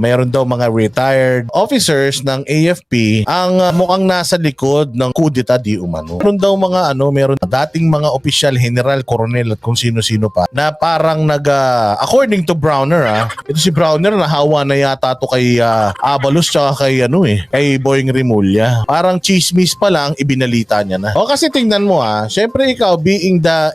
mayroon daw mga retired officers ng AFP ang uh, mukhang nasa likod ng kudita di umano. Meron daw mga ano, meron dating mga opisyal, general, coronel at kung sino-sino pa na parang nag uh, according to Browner ah, ito si Browner nahawa na yata to kay uh, Abalos tsaka kay ano eh, kay Boying Rimulya. Parang chismis pa lang ibinalita niya na. O kasi tingnan mo ah, syempre ikaw being the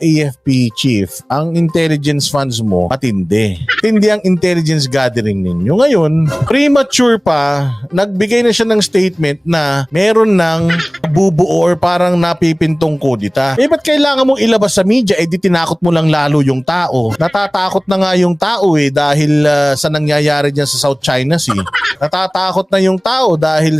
AFP chief, ang intelligence funds mo matindi. Tindi ang intelligence gathering ninyo. Ngayon, premature pa, nagbigay na siya ng statement na meron ng bubuo or parang napipintong kudita. Eh ba't kailangan mong ilabas sa media? Eh di tinakot mo lang lalo yung tao. Natatakot na nga yung tao eh dahil ah, sa nangyayari dyan sa South China Sea. Natatakot na yung tao dahil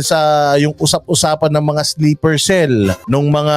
sa yung usap-usapan ng mga sleeper cell nung mga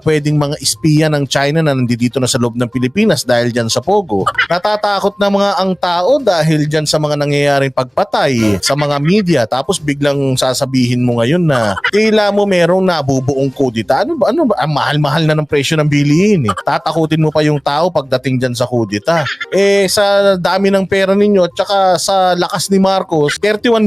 pwedeng mga espiya ng China na nandito na sa loob ng Pilipinas dahil dyan sa Pogo. Natatakot na mga ang tao dahil dyan sa mga nangyayaring pagpatay sa mga media tapos biglang sasabihin mo ngayon na tila mo merong nabubuong kudita. Ano ba? Ano ba? Ang mahal-mahal na ng presyo ng bilihin eh. Tatakutin mo pa yung tao pagdating dyan sa kudita. Eh sa dami ng pera ninyo at saka sa lakas ni Marcos, 31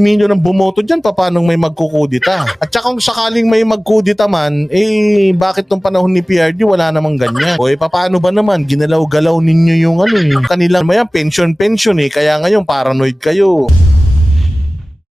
million ang bumoto dyan pa paano may magkukudita. At saka kung sakaling may magkudita man, eh bakit nung panahon ni PRD wala namang ganyan? O eh paano ba naman? Ginalaw-galaw ninyo yung ano eh. Kanilang maya pension-pension eh. Kaya ngayon paranoid kayo.